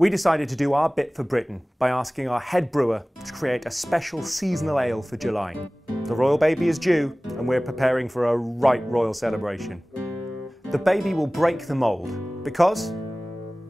We decided to do our bit for Britain by asking our head brewer to create a special seasonal ale for July. The royal baby is due and we're preparing for a right royal celebration. The baby will break the mould because,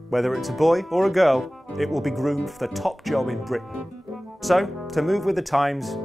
whether it's a boy or a girl, it will be groomed for the top job in Britain. So, to move with the times,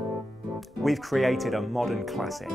we've created a modern classic.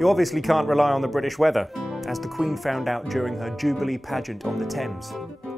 You obviously can't rely on the British weather, as the Queen found out during her Jubilee pageant on the Thames.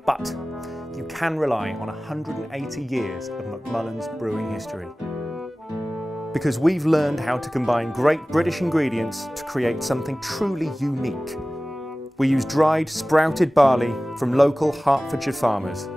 But you can rely on 180 years of McMullen's brewing history. Because we've learned how to combine great British ingredients to create something truly unique. We use dried, sprouted barley from local Hertfordshire farmers,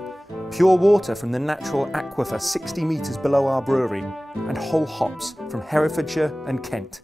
pure water from the natural aquifer 60 metres below our brewery, and whole hops from Herefordshire and Kent.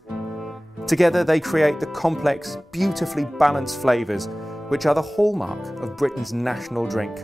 Together they create the complex, beautifully balanced flavours which are the hallmark of Britain's national drink.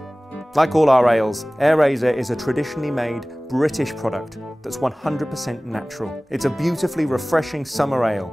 Like all our ales, Heir Raiser is a traditionally made British product that's 100% natural. It's a beautifully refreshing summer ale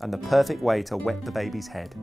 and the perfect way to wet the baby's head.